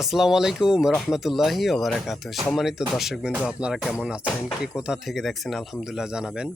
আসসালামু আলাইকুম রহমতুল্লাহি ওবরাকাত সম্মানিত দর্শকবৃন্দু, আপনারা কেমন আছেন? কে কোথা থেকে দেখছেন? আলহামদুলিল্লাহ জানাবেন।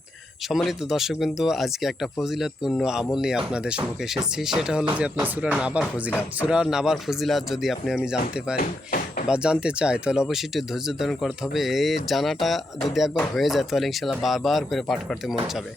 সম্মানিত দর্শকবৃন্দু, আজকে একটা ফজিলাতপূর্ণ আমল নিয়ে আপনাদের সম্মুখে এসেছি। সেটা হলো যে আপনার সুরার নাবার ফজিলাত। সুরার নাবার ফজিলাত যদি আপনি, আমি জানতে পারি বা জানতে চাই, তাহলে অবশ্যই একটু ধৈর্য ধারণ করতে হবে। এই জানাটা যদি একবার হয়ে যায়, তাহলে ইনশাল্লাহ বারবার করে পাঠ করতে মন চাবে।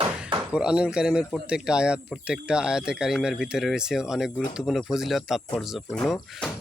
কোরআনুল কারিমের প্রত্যেকটা আয়াত, প্রত্যেকটা আয়াতে কারিমের ভিতরে রয়েছে অনেক গুরুত্বপূর্ণ ফজিলত, তাৎপর্যপূর্ণ।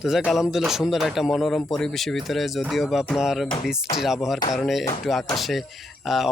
তো যাক, আলহামদুলিল্লাহ, সুন্দর একটা মনোরম পরিবেশের ভিতরে যদিও বা আপনার বৃষ্টির আবহাওয়ার কারণে একটু আকাশে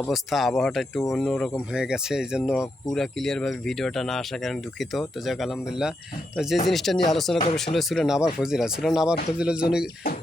অবস্থা, আবহাওয়াটা একটু অন্যরকম হয়ে গেছে এই জন্য পুরো ক্লিয়ারভাবে ভিডিওটা না আসার কারণে দুঃখিত। তো যাক, আলহামদুলিল্লাহ। তো যে জিনিসটা নিয়ে আলোচনা করব সেটা সুরা নাবার ফজিলা সুরা নাবার ফজিলের জন্য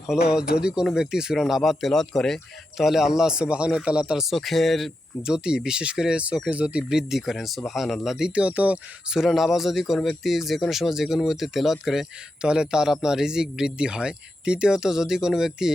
হলো, যদি কোনো ব্যক্তি সুরা নাবার তেলাওয়াত করে, তাহলে আল্লাহ সুবাহান তাল্লাহ তার চোখের জ্যোতি, বিশেষ করে চোখে জ্যোতি বৃদ্ধি করেন সুবাহান আল্লাহ দ্বিতীয়ত, সুরা নাবা যদি কোনো ব্যক্তি যে কোনো সময় যে কোনো মুহূর্তে তেলত করে, তাহলে তার আপনার রিজিক বৃদ্ধি হয়। তৃতীয়ত, যদি কোনো ব্যক্তি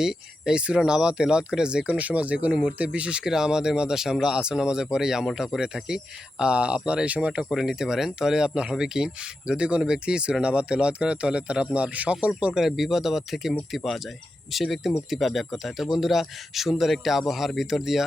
এই সুরা নাবা তেলাওয়াত করে যে কোনো সময়, যে কোনো মুহূর্তে, বিশেষ করে আমাদের মাদ্রাসা, আমরা আসর নামাজের পরে এই আমলটা করে থাকি আপনারা এই সময়টা করে নিতে পারেন। তাহলে আপনার হবে কি, যদি কোনো ব্যক্তি সুরা নাবা তেলাওয়াত করে, তাহলে তার আপনার সকল প্রকারের বিপদ আপদ থেকে মুক্তি পাওয়া যায়। সেই ব্যক্তি মুক্তি পাবে এক কথায়। তো বন্ধুরা, সুন্দর একটা আবহাওয়ার ভিতর দিয়া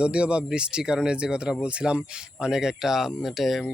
যদিও বা বৃষ্টির কারণে যে কথাটা বলছিলাম, অনেক একটা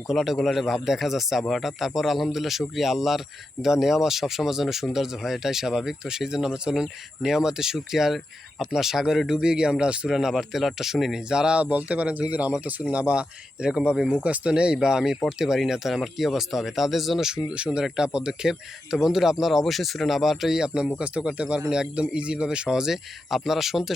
গোলাটে গোলাটে ভাব দেখা যাচ্ছে আবহাওয়াটা। তারপর আলহামদুলিল্লাহ, শুক্রিয়া। আল্লাহর দেওয়া নেয়ামাত সবসময় জন্য সৌন্দর্য হয়, এটাই স্বাভাবিক। তো সেই জন্য আমরা চলুন নিয়ামতের শুক্রিয়ার আপনার সাগরে ডুবিয়ে গিয়ে আমরা সুরান আবার তেলারটা শুনিনি যারা বলতে পারেন যে, হুজুর, আমার তো সুরান আবা এরকমভাবে মুখস্থ নেই বা আমি পড়তে পারি না, তাহলে আমার কী অবস্থা হবে? তাদের জন্য সুন্দর একটা পদক্ষেপ। তো বন্ধুরা, আপনারা অবশ্যই সুরান আবারটাই আপনার মুখস্থ করতে পারবেন একদম ইজিভাবে সহজে। আপনারা শুনতে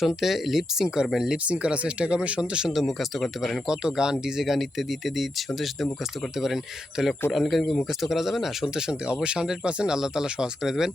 শুনতে লিপসিং করবেন। লিপসিং করার চেষ্টা করবেন, শুনতে শুনতে মুখস্থ করতে পারেন। কত গান ডিজে গান ইত্যাদি ইত্যাদি শুনতে শুনতে মুখস্থ করতে পারেন। তাহলে কোরআন কারিমকে মুখস্থ করা যাবে না? শুনতে শুনতে অবশ্যই হান্ড্রেড পার্সেন্ট আল্লাহ তালা সহজ করে দেবেন।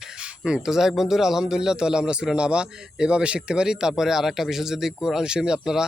তো যাই হোক বন্ধুরা আলহামদুলিল্লাহ, তাহলে আমরা সুরান আবা এভাবে শিখতে পারি। তারপরে আর একটা বিষয়, যদি কোরআন শরীফ আপনারা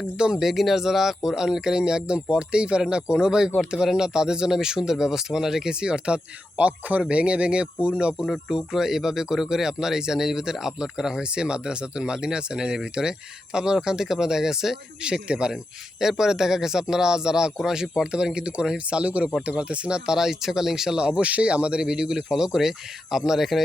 একদম বেগিনার যারা কোরআন কারিম একদম পড়তেই পারেন না, কোনোভাবেই পড়তে পারেন না, তাদের জন্য আমি সুন্দর ব্যবস্থাপনা রেখেছি। অর্থাৎ অক্ষর ভেঙে ভেঙে পূর্ণ অপূর্ণ টুকরো এভাবে করে করে আপনার এই চ্যানেলের ভিতরে আপলোড করা হয়েছে, মাদ্রাসাতুল মাদিনা চ্যানেলের ভিতরে। তো আপনার ওখান থেকে আপনারা দেখা গেছে শিখতে পারেন। এরপরে দেখা গেছে আপনারা যারা কোরআন শরীফ পড়তে পারেন, কিন্তু কোরআন শরীফ চালু করে পড়তে পারতেছে না, তারা ইচ্ছা করলে ইনশাল্লাহ অবশ্যই আমাদের এই ভিডিওগুলি ফলো করে আপনার এখানে,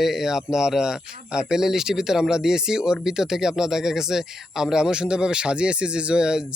আপনার প্লে লিস্টের ভিতরে আমরা দিয়েছি। ওর ভিতর থেকে আপনার দেখা গেছে, আমরা এমন সুন্দরভাবে সাজিয়েছি যে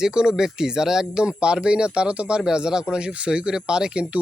যে কোনো ব্যক্তি যারা একদম পারবেই না, তারা তো পারবে আর যারা কোরআন শরীফ সহি করে পারে কিন্তু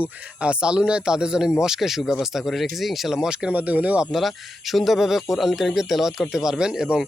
চালু নয় তাদের জন্য আমি মস্কের সুব্যবস্থা করে রেখেছি। ইনশাল্লাহ মস্কের মাধ্যমে হলেও আপনারা সুন্দরভাবে কোরআন করিমকে তেলাওয়াত করতে পারবেন এবং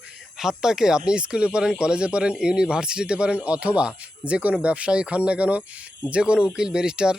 হাতটাকে আপনি স্কুলে পড়েন, কলেজে পড়েন, ইউনিভার্সিটিতে পড়েন অথবা যে কোনো ব্যবসায়িক হন না কেন, যে কোনো উকিল, ব্যারিস্টার,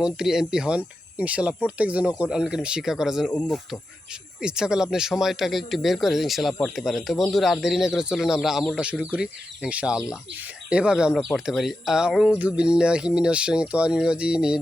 মন্ত্রী, এমপি হন ইনশাল্লাহ প্রত্যেকজন কোরআন করিম শিক্ষা করার জন্য উন্মুক্ত। ইচ্ছা করলে আপনি সময়টাকে একটু বের করে ইনশাল্লাহ পড়তে পারেন। তো বন্ধুরা, আর দেরি না করে চলুন আমরা আমলটা শুরু করি ইনশাআল্লাহ। এভাবে আমরা পড়তে পারি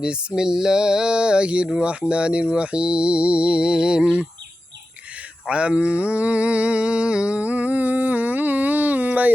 বিসমিল্লাহির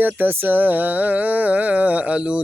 يتساءلون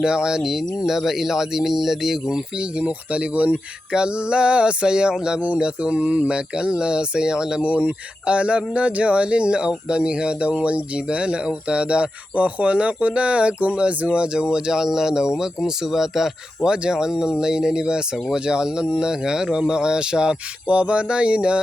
عن النبأ العظيم الذي هم فيه مختلفون. كلا سيعلمون ثم كلا سيعلمون. ألم نجعل الأرض مهادا والجبال أوتادا وخلقناكم أزواجا وجعلنا نومكم سباتا وجعلنا الليل لباسا وجعلنا النهار معاشا وبنينا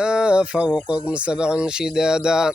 فوقكم سبعا شدادا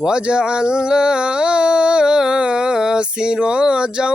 وجعلنا سراجا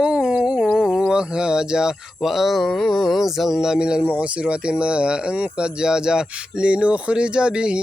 وهاجا وأنزلنا من المعصرات ماء ثجاجا لنخرج به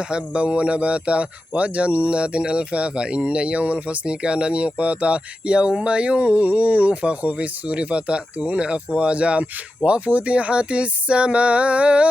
حبا ونباتا وجنات ألفافا. إن يوم الفصل كان ميقاتا. يوم ينفخ في السور فتأتون أفواجا. وفتحت السماء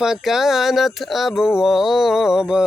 فكانت أبوابا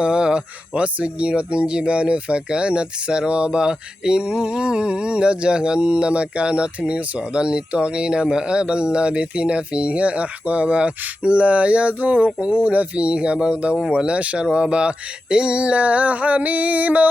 وسجرت الجبال فكانت سرابا. إن جهنم كانت مرصادا للطاغين مآبا لابثين فيها أحقابا. لا يذوقون فيها بردا ولا شرابا إلا حميما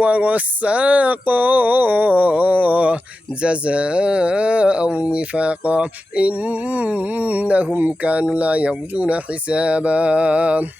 وغساقا. جزاء وفاقا. إنهم كانوا لا يرجون حسابا.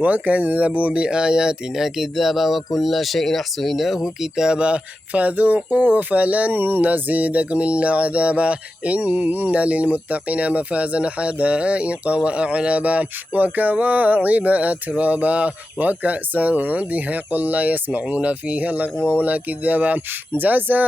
وكذبوا بآياتنا كذابا وكل شيء أحصيناه كتابا. فذوقوا فلن نزيدكم إلا عذابا. إن للمتقين مفازا حدائق وأعنابا. وكواعب أترابا. وكأسا دهاقا لا يسمعون فيها لغوا ولا كذابا. جزاء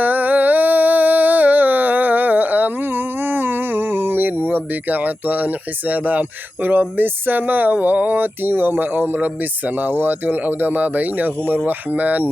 من ربك عطاء حسابا. رب السماوات وما رب السماوات والأرض ما بينهما الرحمن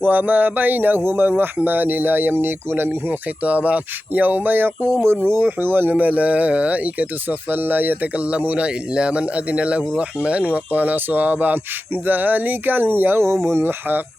وما بينهما الرحمن لا يملكون منه خطابا. يوم يقوم الروح والملائكة صفا لا يتكلمون إلا من أذن له الرحمن وقال صوابا. ذلك اليوم الحق.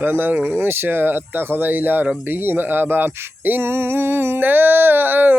فمن شاء اتخذ إلى ربه مآبا. إنا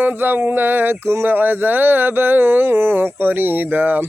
أنذرناكم عذابا قريبا.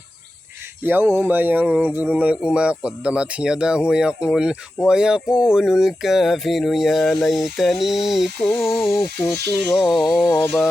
يوم ينظر المرء ما قدمت يداه ويقول ويقول الكافر يا ليتني كنت ترابا.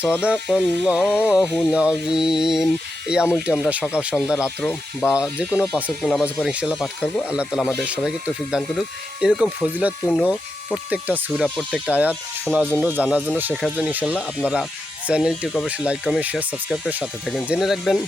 সদাকল্লাহুল আজিম এই আমলটি আমরা সকাল, সন্ধ্যা, রাত্র বা যে কোনো পাঁচক নামাজ পর ইনশাল্লাহ পাঠ করব। আল্লাহ তালা আমাদের সবাইকে তৌফিক দান করুক। এরকম ফজিলতপূর্ণ প্রত্যেকটা সুরা, প্রত্যেকটা আয়াত শোনার জন্য, জানার জন্য, শেখার জন্য ইনশাল্লাহ আপনারা চ্যানেলটিকে অবশ্যই লাইক, কমেন্ট, শেয়ার, সাবস্ক্রাইব করে সাথে থাকেন। জেনে রাখবেন,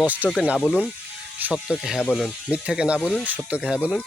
নষ্টকে না বলুন, সত্যকে হ্যাঁ বলুন। মিথ্যাকে না বলুন, সত্যকে হ্যাঁ বলুন,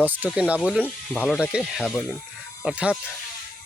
নষ্টকে না বলুন, ভালোটাকে হ্যাঁ বলুন। অর্থাৎ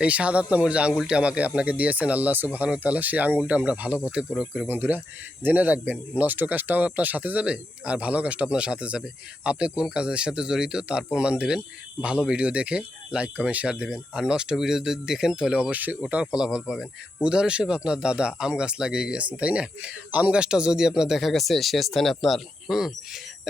এই শাহাদাত নামের যে আঙ্গুলটি আমাকে আপনাকে দিয়েছেন আল্লাহ সুবাহানু তাল্লাহ সেই আঙ্গুলটা আমরা ভালো পথে প্রয়োগ করি বন্ধুরা। জেনে রাখবেন, নষ্ট কাজটাও আপনার সাথে যাবে আর ভালো কাজটা আপনার সাথে যাবে। আপনি কোন কাজের সাথে জড়িত তার প্রমাণ দেবেন। ভালো ভিডিও দেখে লাইক, কমেন্ট, শেয়ার দেবেন। আর নষ্ট ভিডিও যদি দেখেন তাহলে অবশ্যই ওটার ফলাফল পাবেন। উদাহরণ হিসেবে আপনার দাদা আম গাছ লাগিয়ে গিয়েছেন, তাই না? আম গাছটা যদি আপনার দেখা গেছে, সে স্থানে আপনার, হুম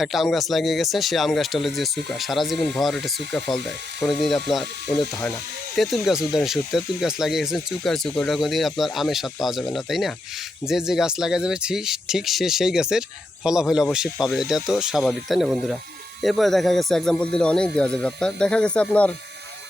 একটা আম গাছ লাগিয়ে গেছে, সে আম গাছটা হলো যে চুকা সারা জীবন ভর এটা চুকা ফল দেয় কোনো দিন আপনার উন্নত হয় না। তেঁতুল গাছ উদাহরণস্বরূপ তেঁতুল গাছ লাগিয়ে গেছেন চুকার চুকা, ওটা কোনো দিন আপনার আমের স্বাদ পাওয়া যাবে না, তাই না? যে যে গাছ লাগা যাবে, ঠিক ঠিক সে সেই গাছের ফলাফল অবশ্যই পাবে, এটা তো স্বাভাবিক, তাই না বন্ধুরা? এরপরে দেখা গেছে এক্সাম্পল দিলে অনেক দেওয়া যাবে আপনার। দেখা গেছে আপনার,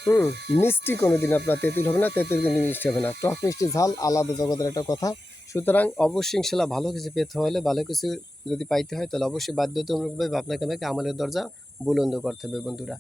হুম, মিষ্টি কোনো দিন আপনার তেঁতুল হবে না, তেঁতুল কিন্তু মিষ্টি হবে না। টক মিষ্টি ঝাল, আলাদা জগতের একটা কথা। সুতরাং অবশ্যই ইনশাল্লাহ ভালো কিছু পেতে হলে, ভালো কিছু যদি পাইতে হয়, তাহলে অবশ্যই বাধ্যতামূলকভাবে আপনাকে আমাকে আমলের দরজা বুলন্দ করতে হবে বন্ধুরা।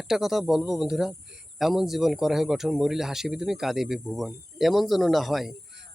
একটা কথা বলব বন্ধুরা, এমন জীবন করা হয়, গঠন মরিলে হাসিবি তুমি কাঁদিবি ভুবন। এমন যেন না হয়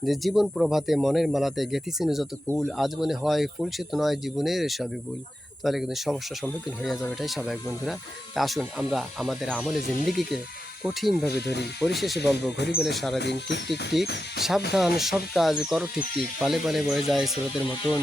যে জীবন প্রভাতে, মনের মালাতে গেথিছিল যত ফুল, আজ মনে হয় ফুল সে তো নয়, জীবনের সবই ভুল তাহলে কিন্তু সমস্যার সম্মুখীন হয়ে যাবে এটাই স্বাভাবিক বন্ধুরা। তা আসুন আমরা আমাদের আমলে জিন্দিগিকে কঠিনভাবে ধরি। পরিশেষে বলব, ঘড়ি বলে সারাদিন টিক টিক টিক, সাবধান, সব কাজ করো ঠিক ঠিক পালে পালে বয়ে যায় স্রোতের মতন।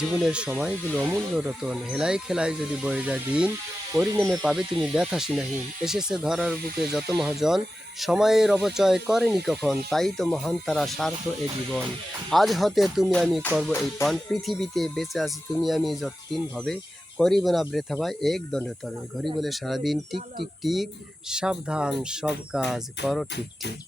জীবনের সময়গুলো অমূল্য রতন, হেলাই খেলায় যদি বয়ে যায় দিন, পরিণামে পাবে তুমি ব্যথা সীমাহীন। এসেছে ধরার বুকে যত মহাজন, সময়ের অপচয় করেনি কখন, তাই তো মহান তারা স্বার্থ এ জীবন। আজ হতে তুমি আমি করব এই পণ, পৃথিবীতে বেঁচে আছি তুমি আমি যতদিন ভাবে করিব না বৃথা ভাই, এক দণ্ড তবে ঘড়ি বলে সারাদিন টিক টিক টিক, সাবধান, সব কাজ করো ঠিক ঠিক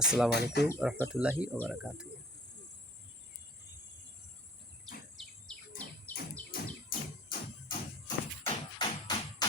আসসালামু আলাইকুম, রহমতুল্লাহি ওবরাকাতুহ